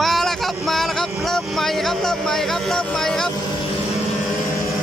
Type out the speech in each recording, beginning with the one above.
มาแล้วครับมาแล้วครับ เริ่มใหม่ครับ เริ่มใหม่ครับ เริ่มใหม่ครับ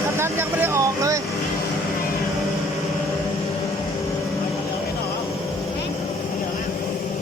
คันนั้นยังไม่ได้ออกเลย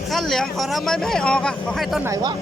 ขั้นเหลืองขาทำไมไม่ให้ออกอะเขาให้ต้นไหนวะ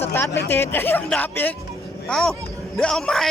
สตาร์ทไม่ติดยังดับอีก เอาเดี๋ยวเอาใหม่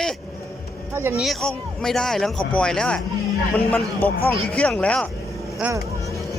ถ้าอย่างนี้เขาไม่ได้แล้วขาปล่อยแล้วอะ มันมันบกพร่องที่เครื่องแล้วเออ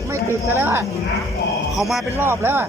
ไม่ติดกันแล้วอะเขามาเป็นรอบแล้วอะ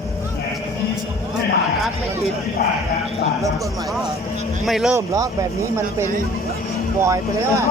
เอาปากกัดไม่ติดเริ่มต้นใหม่ก็ไม่เริ่มแล้วแบบนี้มันเป็นปล่อยไปแล้วอะ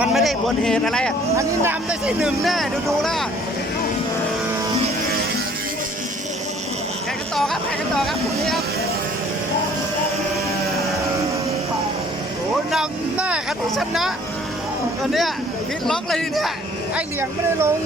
มันไม่ได้บนเหตุอะไรอะอันนี้นำได้ที่หนึ่งแน่ดูดูแล้วอะแข่งกันต่อครับแข่งกันต่อครับพรุ่งนี้ครับโอ้นำแน่ครับที่ชนะ ตอนเนี้ยพิดล็อกเลยเนี่ยไอเหลียงไม่ได้ลง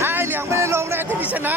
ไอเหลียงไม่ได้ลงเลยที่ชนะ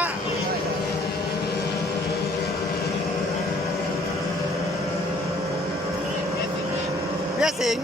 เบียสิง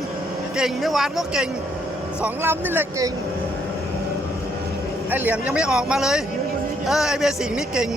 เก่งเมื่อวานก็เก่งสองลำนี่แหละเก่งไอเหลียงยังไม่ออกมาเลย เออไอเบียสิงนี่เก่ง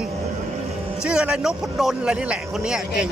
ชื่ออะไรนพดลอะไรนี่แหละคนนี้เก่ง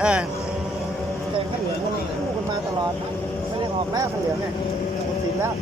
เออแต่ข้าเหลืองมันคู่กันมาตลอด ออกแล้วข้าเหลืองเนี่ยหมดสินแล้ว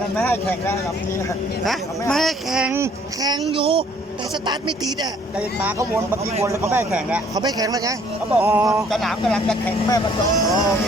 มันไม่ให้แข่งแล้วลำนี้นะนะไม่ให้แข่งแข่งอยู่ แต่สตาร์ทไม่ติดอะเดินมาเขาวนบางทีวนแล้วเขาไม่ให้แข่งแล้วเขาไม่แข่งแล้วไงเขาบอกอ๋อสนามกำลังจะแข่งแม่มันจบอ๋อโอเค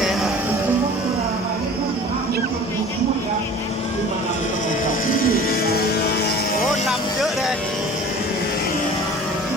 โอ้นำเยอะเลย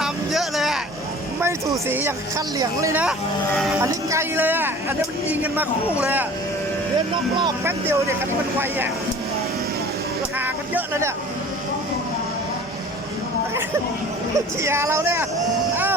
นำเยอะเลยอะไม่สูสีอย่างคันเหลียงเลยนะ อันนี้ไกลเลยอะ อันนี้มันยิงกันมาคู่เลยอะเดิ นนอกรอบแป๊บเดียวเนี่ยคันนี้มันไวอะห่างกันเยอะเลยเนี่ยเชียร์เราเนี่ย เอ้า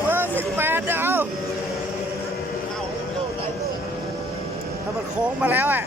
เบอร์สิบแปดเนี่ยเอ้าถ้ามันโค้งมาแล้วอะ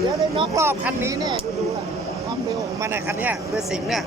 เดี๋ยวได้น็อกรอบคันนี้เนี่ยดูดูอะความเร็วของมันในคันเนี้ยเบอร์สิงเนี่ย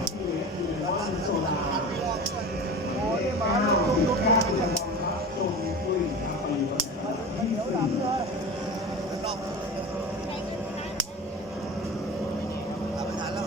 มา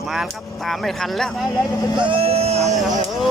แล้วครับตามไม่ทันแล้ว ได้แล้วจะเป็นแบบตามไม่ทันแล้วโอ้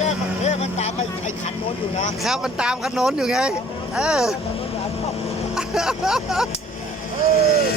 แรกมันแรกมันตามไอ้ไอ้ขันโน้นอยู่นะครับมันตามคันโน้นอยู่ไง เออ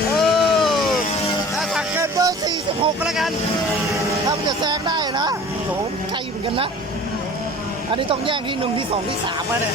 เออถ้าถักเกินเบอร์46ก็แล้วกัน ถ้ามันจะแซงได้นะโหไกลเหมือนกันนะ อันนี้ต้องแย่งที่หนึ่งที่สองที่สามมาเนี่ย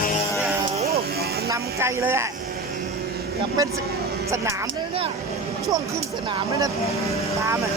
โอ้โหมันนำไกลเลยอะอยากเป็นสสนามเลยเนี่ย ช่วงครึ่งสนามเลยนะตามอะ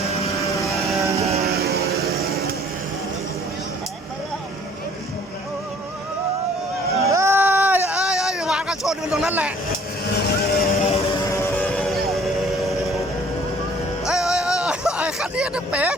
เอ้ยเอ้ยเอ้ยวางกระชนกันตรงนั้นแหละเอ้ยเอ้ยเอ้ยเอ้ยคันนี้นี่ยเป๊ะ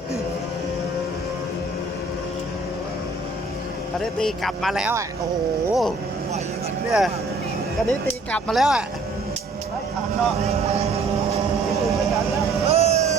คันนี้ตีกลับมาแล้วอะโอ้โหเนี่ยคันนี้ตีกลับมาแล้วอะ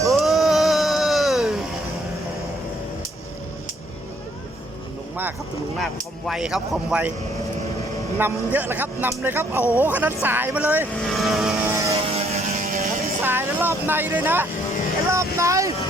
เอ้ยลงมากครับลงมากความไวครับความไวนำเยอะเลยครับนำเลยครับโอ้โหคันนั้นสายมาเลยอันนี้สายแล้วรอบในด้วยนะไอ้รอบใน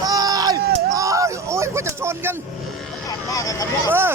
โอ้ยโอ้ยโอ้ยกว่าจะชนกันมากเลยครับเนี่ยเออ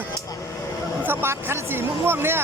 มันสะบัดคันสีม่วงๆเนี่ย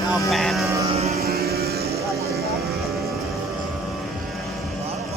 เก้าแปด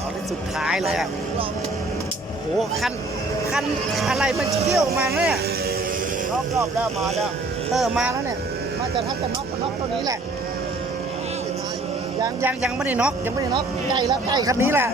อันนี้ สุดท้ายเลยอะโอ้โหคันคันอะไรมันเที่ยวออกมาเนี่ยรอบรอบแล้วมาแล้วเออมาแล้วเนี่ย มาจะถ้าจะน็อกก็น็อกตัวนี้แหละ ยังยังยังไม่ได้น็อกยังไม่ได้น็อกใกล้แล้วใกล้คันนี้แหละ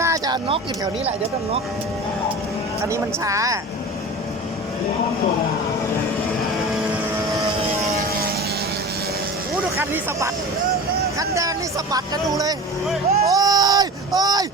น่าจะน็อกอยู่แถวนี้แหละเดี๋ยวต้องน็อกคันนี้มันช้า โอ้ดูคั นนี้สะบัด คันแดงนี่สะบัดกันดูเลย โอ้ยโอ้ย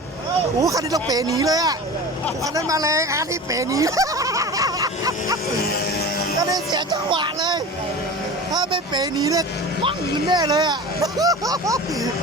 โอ้คันนี้ต้องเป๋หนีเลยอะคันนั้นมาแรงคันนี้เป๋หนีก็ได้เสียจังหวะเลย ถ้าไม่เป๋หนีเนี่ยปังแน่เลยอะ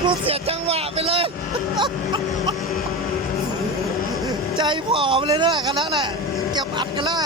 กูเสียจังหวะไปเลย ใจผอมเลยนะคณะน่ะเก็บอัดกันแล้ว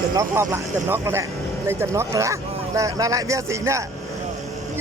จะน็ อกรอบละจะน็อกแล้วแหละเลยจะน็อกแล้วนะนั่นแหละเบียร์สิงห์เนี่ย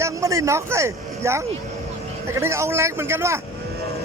ยังไม่ได้น็อกเลยยังไอ้คนนี้ก็เอาแรงเหมือนกันวะ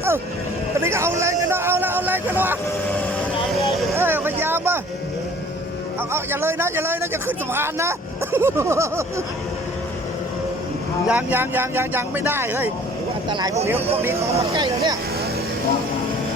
เอ้าคนนี้ก็เอาแรงกันนะเอาแล้วเอาแรงกันวะเอ้ยพยายามป่ะเอาเอาอย่าเลยนะอย่าเลยนะอย่าขึ้นสะพานนะยังยังยังยังยังไม่ได้เฮ้ยอันตรายพวกนี้พวกนี้เขามาใกล้แล้วเนี่ย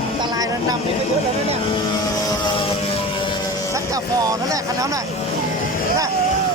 อันตรายแล้วนำนี่ก็เยอะแล้วเนี่ย สักกาฟอนั่นแหละคันนั้นน่ะนะ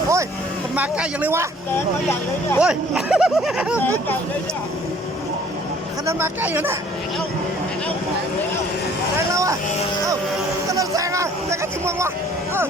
โอ้ยมันมาใกล้ยังเลยวะแดงมาอย่างเลยเนี่ยโอ้ยแดงอย่างเลยเนี่ยคันนั้นมาใกล้อยู่นะเอาเอาแดงเลยเอาแซงแล้วอะเอ้าคันนั้นแซงอะแซงกันจริงมั้งวะเอ้า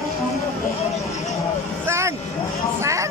แซงแซง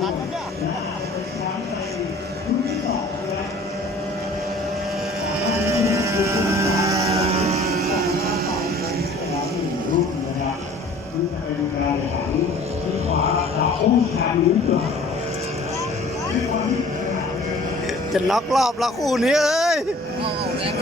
ทันแล้วเนี่ย จะล็อกรอบละคู่นี้เอ้ย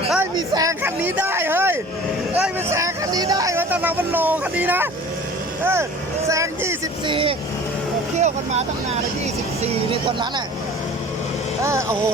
เฮ้ยมีแซงคันนี้ได้เฮ้ยเฮ้ยมีแซงคันนี้ได้วะแต่เรามันโลคันนี้นะเออแซง 24เที่ยวกันมาตั้งนานแล้ว24นี่ตอนนั้นแหละเออโอ้โห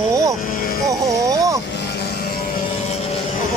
โอ้โหโอ้โห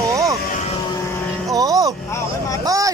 โอ้เอาแล้วมาเฮ้ย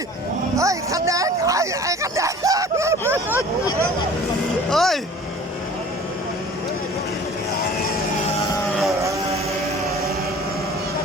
เฮ้ยคันแดงไอ้ไอ้คันแดงเฮ้ย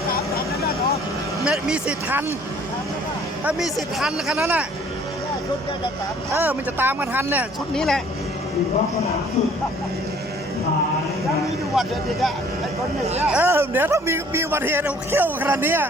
ตามทันแล้วเนาะ มีมีสิทธิ์ทัน ถ้ามีสิทธิ์ทันคันนั้นน่ะชุดเนี่ยจะตามเออ มันจะตามกันทันเนี่ยชุดนี้แหละยังมีดูวัดเด็ดอีกอะไอ้คนหนีอะเออ เดี๋ยวถ้ามีมีอุบัติเหตุเอาเขี้ยวขนาดเนี้ย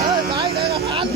เออตายเลยละทัน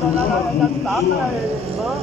ตอนนั้นเราจะตามเลยเบอร์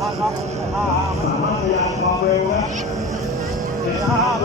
ห้าครับห้าห้า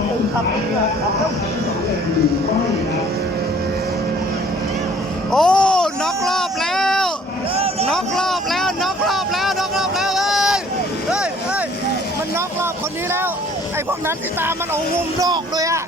มันห้าห้ามันเป็นครับโอ้น็อกรอบแล้วน็อกรอบแล้วน็อกรอบแล้วน็อกรอบแล้วเอ้ยเฮ้ยเฮ้ยมันน็อกรอบคนนี้แล้ว ไอ้พวกนั้นที่ตามมันเอาวงนอกเลยอะ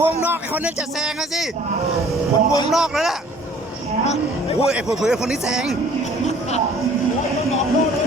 วงนอกไอ้คนนั้นจะแซงนะสิผมวงนอกแล้วล่ะโอ้ยไอ้เผื่อๆคนนี้แซง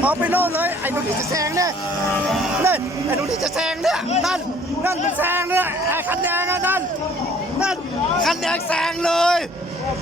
เอาไปโน่นเลย ไอ้ตรงนี้จะแซงเนี่ยนั่นไอ้ตรงนี้จะแซงเนี่ยนั่นนั่นมันแซงเนี่ยไอ้คันแดงอะนั่นนั่นคันแดงแซงเลย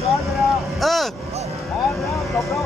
ร้อนแล้วเออแล้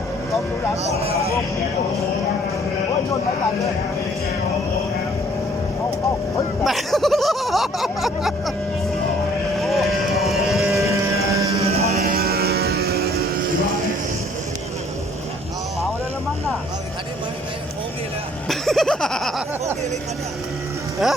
เอ๊ะ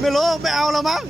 ไม่รู้ไม่เอาแล้วมั้ง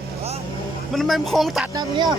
มันมันโค้งตัดนะตรงเนี้ย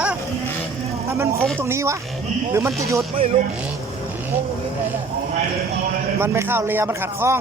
ฮะถ้ามันโค้งตรงนี้วะ หรือมันจะหยุด ไม่รู้โค้งตรงนี้ไงล่ะมันไม่เข้าเลียมันขัดข้อง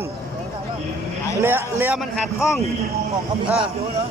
เลียเลียมันขัดข้องของเขามีเออเยอะนะ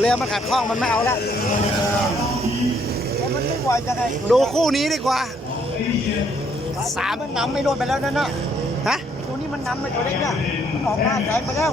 เลียมันขัดข้องมันไม่เอาละแล้วมันไม่ไหวจะไงดูคู่นี้ดีกว่า สามมันนำไม่โดนไปแล้วนั่นน่ะฮะตัวนี้มันนำไปตัวเล็กเนี่ยมันออกมาแสงไปแล้ว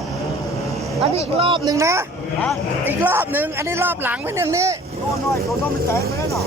อันนี้อีกรอบหนึ่งนะฮะอีกรอบหนึ่งอันนี้รอบหลังไม่หนึ่งนี้โน่นน้อยตัวโน้นมันแสงไปแล้วเนาะ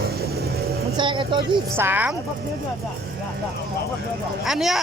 มันแซงไอ้ตัวยี่สามพวกนี้เนี่ยเนี่ยเนี่ยเนี่ยของพวกนี้เนี่ยอันเนี้ย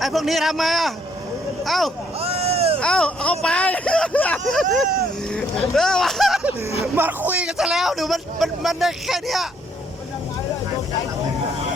ไอ้พวกนี้ทำไงอะเอ้าเอ้าเอาไปเออมามาคุยกันซะแล้วดูมันมันมันได้แค่เนี้ย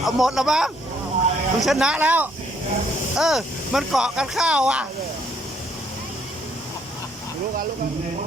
เอาหมดแล้วมั้งมันชนะแล้ว เออ มันเกาะกันข้าวอะ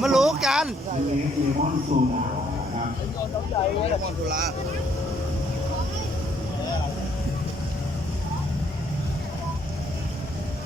มันรู้กัน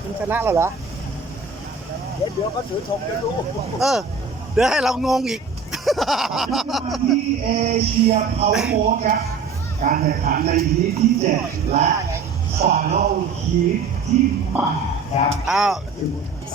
มันชนะแล้วเหรอ เดี๋ยวเดี๋ยวก็ถือธงจะรู้เออ เดี๋ยวให้เรางงอีกที่เอเชียพาวเวอร์โค้ชครับ การแข่งขันในฮีทที่ 7 และฟ i น a ลฮีทที่8ครับเอา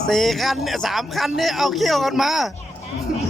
สี่คันเนี่ยสามคันนี่เอาเขี้ยวกันมา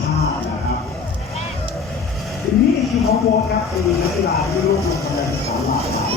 ห้านะครับทีนี้ทีมของโบสครับเป็นนักกีฬาที่รวบรวมคะแนนสอนหลากหลาย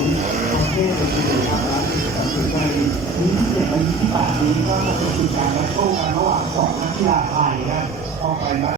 ประเภทในกิจกรรมนั้นสังเกตในนี้ที่เจ็ดและยี่สิบแปดนี้ก็จะเป็นการแบทเทิลกันระหว่างสองนักกีฬาไทยครับเข้าไป